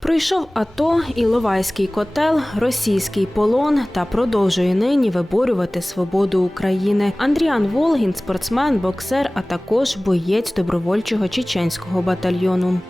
Пройшов АТО, Іловайський котел, російський полон та продовжує нині виборювати свободу України. Андріан Волгін, спортсмен, боксер, а також боєць добровольчого чеченського батальйону.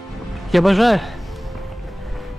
Я бажаю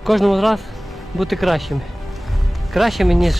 кожному з раз бути кращими. Кращими, ніж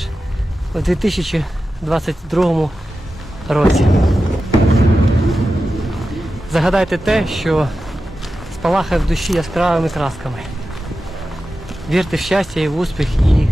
у 2022 році. Загадайте те, що спалахає в душі яскравими красками. Вірте в щастя і в успіх і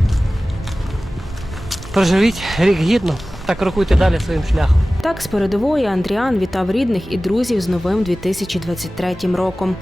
проживіть рік гідно та крокуйте далі своїм шляхом. Так, з передової Андріан вітав рідних і друзів з новим 2023 роком.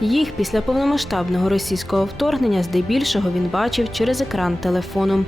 Їх після повномасштабного російського вторгнення здебільшого він бачив через екран телефону,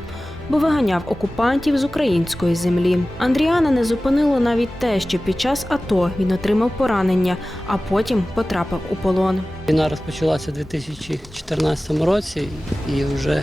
бо виганяв окупантів з української землі. Андріана не зупинило навіть те, що під час АТО він отримав поранення, а потім потрапив у полон. Війна розпочалася у 2014 році і вже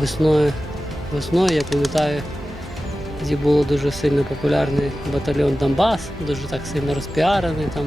весною, весною я пам'ятаю, тоді був дуже сильно популярний батальйон Донбас, дуже так сильно розпіарений, там,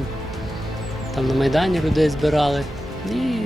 там на Майдані людей збирали. І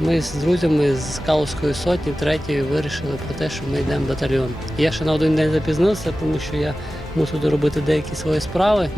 ми з друзями з Калузької сотні, третьої, вирішили про те, що ми йдемо в батальйон. Я ще на один день запізнився, тому що я мусив доробити деякі свої справи.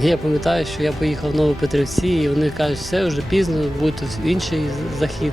Я пам'ятаю, що я поїхав в Новопетрівці, і вони кажуть, що все вже пізно, буде інший захід.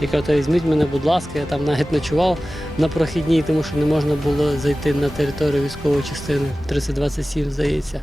Я кажу, «Та візьміть мене, будь ласка, я там навіть ночував на прохідній, тому що не можна було зайти на територію військової частини 3027, здається.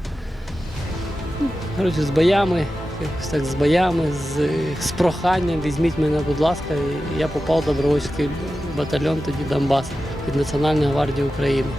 Коротше, з боями, якось так з боями, з, з проханням, візьміть мене, будь ласка, і я попав в добровольський батальйон тоді Донбас від Національної гвардії України.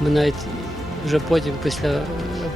Ми навіть вже потім, після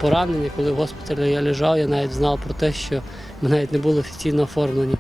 поранення, коли в госпіталі я лежав, я навіть знав про те, що ми навіть не були офіційно оформлені.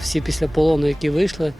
Всі після полону, які вийшли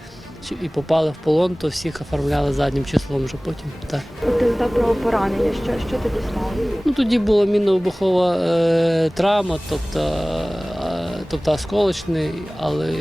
і попали в полон, то всіх оформляли заднім числом вже потім. Так. Ти про поранення. Що, що тоді стало? Ну, тоді була мінно-вибухова е, травма, тобто, е, тобто осколочний, але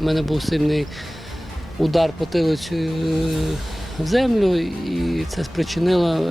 в мене був сильний удар потилицею е, в землю, і це спричинило е,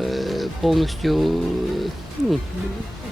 повністю ну,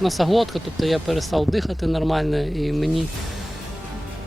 носоглотка, тобто я перестав дихати нормально і мені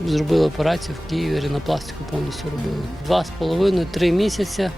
зробили операцію в Києві, рінопластику повністю робили. Два з половиною, три місяці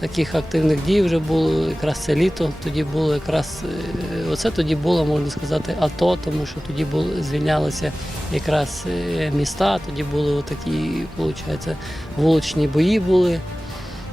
таких активних дій вже було якраз це літо. Тоді було якраз е, оце тоді було, можна сказати, АТО, тому що тоді було звільнялися якраз е, міста, тоді були такі, виходить, вуличні бої були.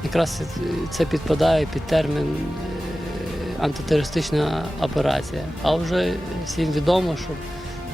Якраз це- це підпадає під термін е, антитерористична операція. А вже всім відомо, що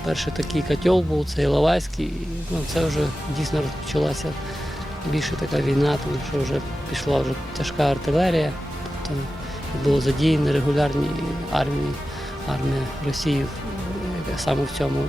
перший такий котел був, це Іловайський, ну, це вже дійсно розпочалася більше така війна, тому що вже пішла вже тяжка артилерія, тобто було задіяні регулярні армії, армія Росії саме в цьому.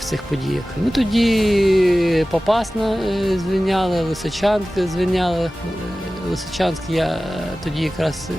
В цих подіях. Ми тоді Попасна е, звільняли, Лисичанськ звільняли. Е, Лисичанськ я е, тоді якраз е,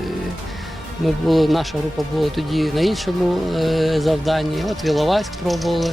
ми були, наша група була тоді на іншому е, завданні. От в Іловайськ пробували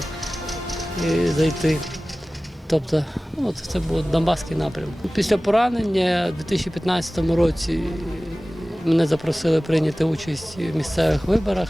е, зайти. Тобто, ну, от це був Донбаський напрямок. Після поранення у 2015 році мене запросили прийняти участь в місцевих виборах.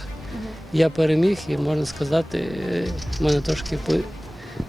Я переміг і можна сказати, е, в мене трошки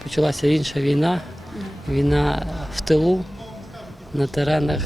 почалася інша війна. Війна в тилу на теренах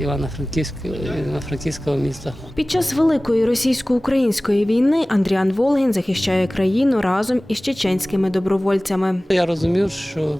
Івано-Франківського Івано-Франківського міста. Під час великої російсько-української війни Андріан Волгін захищає країну разом із чеченськими добровольцями. Я розумів, що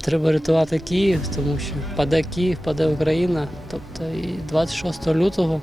треба рятувати Київ, тому що паде Київ, паде Україна. Тобто і 26 лютого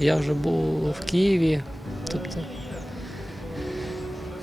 я вже був в Києві. Тобто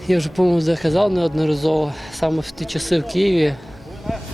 я вже, по-моєму, заказав неодноразово. Саме в ті часи в Києві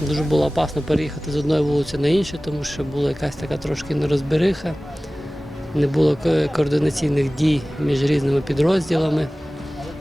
дуже було опасно переїхати з одної вулиці на іншу, тому що була якась така трошки нерозбериха, не було координаційних дій між різними підрозділами.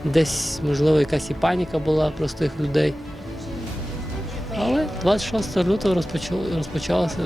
Десь, можливо, якась і паніка була простих людей. Але 26 лютого розпочався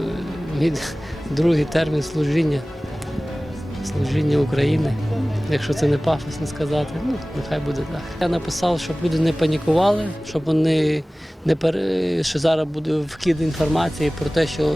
мій другий термін служіння. Служіння України. Якщо це не пафосно сказати, ну нехай буде так. Я написав, щоб люди не панікували, щоб вони не пере... що зараз буде вкид інформації про те, що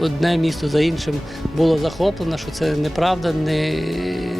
одне місто за іншим було захоплено, що це неправда, не,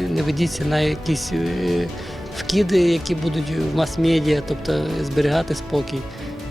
не ведіться на якісь е, вкиди, які будуть в мас-медіа, тобто зберігати спокій.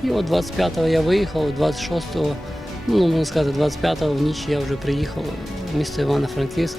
І от 25-го я виїхав, 26-го, ну можна сказати, 25-го в ніч я вже приїхав в місто Івано-Франківськ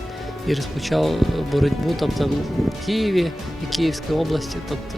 і розпочав боротьбу тобто, в Києві і Київській області, тобто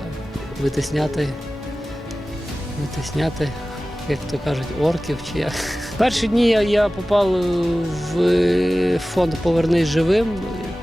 витисняти, витисняти, як то кажуть, орків чи як. Перші дні я, я попав в фонд Повернись живим.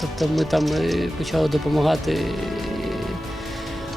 Тобто ми там е, почали допомагати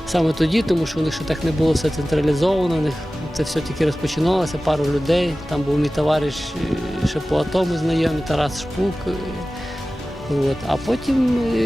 саме тоді, тому що у них ще так не було все централізовано. У них це все тільки розпочиналося, пару людей. Там був мій товариш е, ще по атому знайомий, Тарас Шпук. От. А потім е,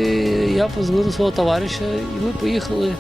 я позвонив свого товариша і ми поїхали.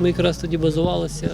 Ми якраз тоді базувалися е,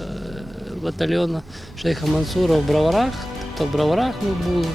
батальйону Шейха Мансура в Браварах. Тобто в Браварах ми були,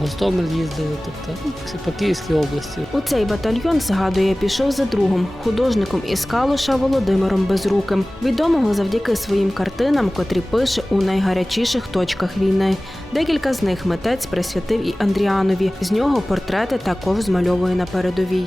Гостомель їздили, тобто ну, по Київській області. У цей батальйон, згадує, пішов за другом, художником із Калуша Володимиром Безруким, відомого завдяки своїм картинам, котрі пише у найгарячіших точках війни. Декілька з них митець присвятив і Андріанові. З нього портрети також змальовує на передовій.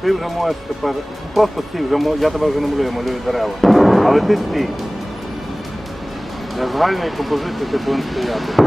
Ти вже можеш тепер, ну, просто стій, вже, я тебе вже не малюю, малюю дерева. Але ти стій. Загальної композиції ти повинен стояти.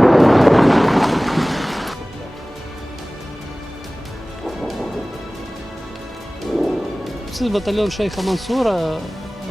Це батальйон Шейха Мансура.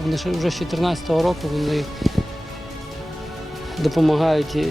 Вони вже з 14-го року вони допомагають е,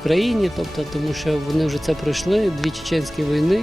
Україні, тобто, тому що вони вже це пройшли, дві чеченські війни.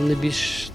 Вони більш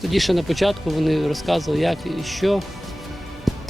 тоді ще на початку вони розказували, як і що.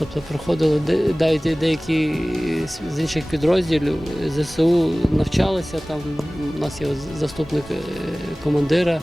Тобто проходили де- деякі з інших підрозділів ЗСУ навчалися там. У нас є заступник е, командира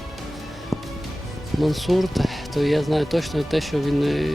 Мансур, то я знаю точно те, що він е,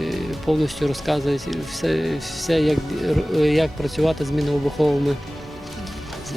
повністю розказує все, все як, як працювати з міновибуховими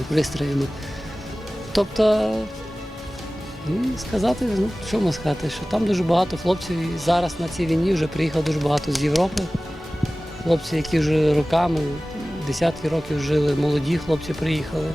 пристроями. Тобто, ну, сказати, ну, що можна сказати, що там дуже багато хлопців і зараз на цій війні вже приїхало дуже багато з Європи. Хлопці, які вже роками, десятки років жили, молоді хлопці приїхали.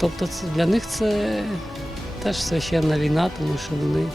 Тобто для них це теж священна війна, тому що вони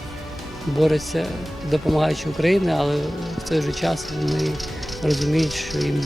борються, допомагаючи Україні, але в той же час вони розуміють, що їм,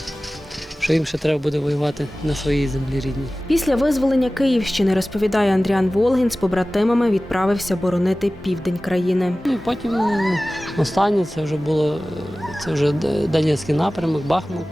що їм ще треба буде воювати на своїй землі рідній. Після визволення Київщини, розповідає Андріан Волгін, з побратимами відправився боронити південь країни. Ну і потім останнє це вже було е, це вже Донецький напрямок, Бахмут.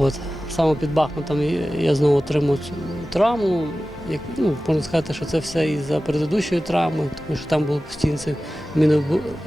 От. Саме під Бахмутом я- знову отримав цю травму. Як, ну, можна сказати, що це все із-за предыдущої травми, тому що там були постійно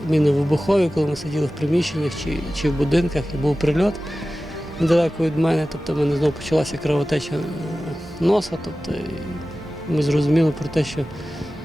міновибухові, коли ми сиділи в приміщеннях чи, чи в будинках, і був прильот недалеко від мене. Тобто в мене знову почалася кровотеча носа. Тобто, ми зрозуміли про те, що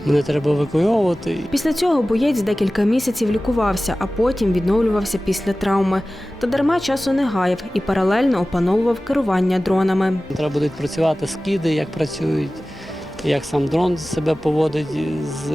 мене треба евакуйовувати. Після цього боєць декілька місяців лікувався, а потім відновлювався після травми. Та дарма часу не гаяв і паралельно опановував керування дронами. Треба буде працювати скиди, як працюють, як сам дрон себе поводить з,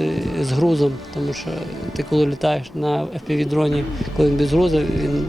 з грузом, тому що ти коли літаєш на FPV-дроні, коли він без грузу, він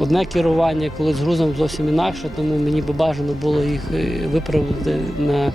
одне керування, коли з грузом зовсім інакше, тому мені би бажано було їх е, виправити на,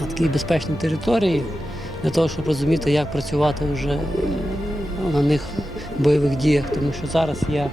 на такій безпечній території, для того, щоб розуміти, як працювати вже е, на них в бойових діях. Тому що зараз я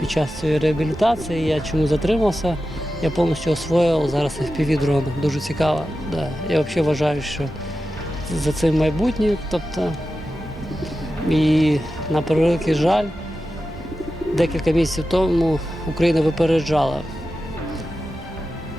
під час цієї реабілітації, я чому затримався, я повністю освоїв зараз fpv дрон Дуже цікаво. Да. Я взагалі вважаю, що за цим майбутнє. Тобто, і на превеликий жаль, декілька місяців тому Україна випереджала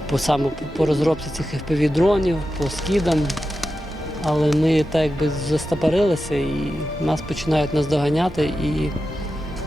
по саме по- розробці цих fpv дронів, по скидам. Але ми так якби застопорилися і нас починають наздоганяти і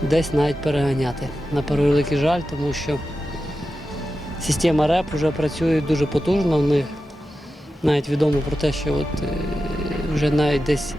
десь навіть переганяти. На превеликий жаль, тому що система РЕП вже працює дуже потужно в них. Навіть відомо про те, що от, е, вже навіть десь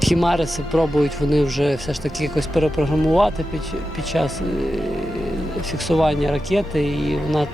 хімариси пробують вони вже все ж таки якось перепрограмувати під, під час е, фіксування ракети, і вона е,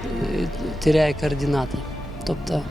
тіряє координати. Тобто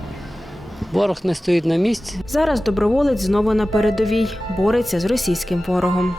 ворог не стоїть на місці. Зараз доброволець знову на передовій бореться з російським ворогом.